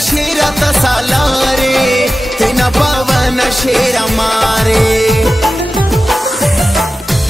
शेरा तसालारे तेना पवन शेरा मारे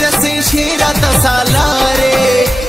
रसे शेरा तसालारे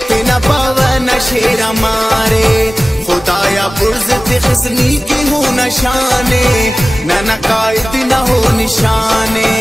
तेना पवन शेरा मारे खुदाया पुरजत खसनी की हो नशाने न नकायद न हो निशाने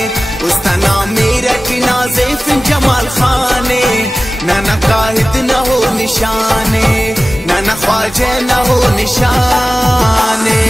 उसका नाम मेरा की नाजेफ जमाल खाने न नकायद न हो निशाने न न ख्वाजे न हो निशाने।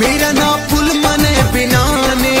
मेरा ना पुल मने बिनाने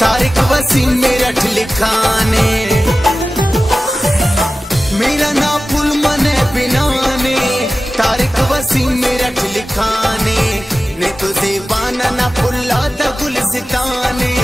तारिक वसीम मेरठ लिखाने। तारिक मेरा लिखाने ने तुझे बाना ना फुल्ला दा गुल सिताने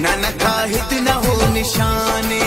ना न काहिद न हो निशाने।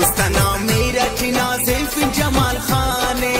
उसका नाम मेरा की सिर्फ़ जमाल खाने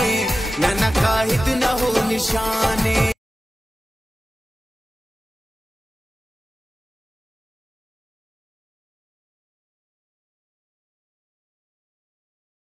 ना न काहित न हो निशाने।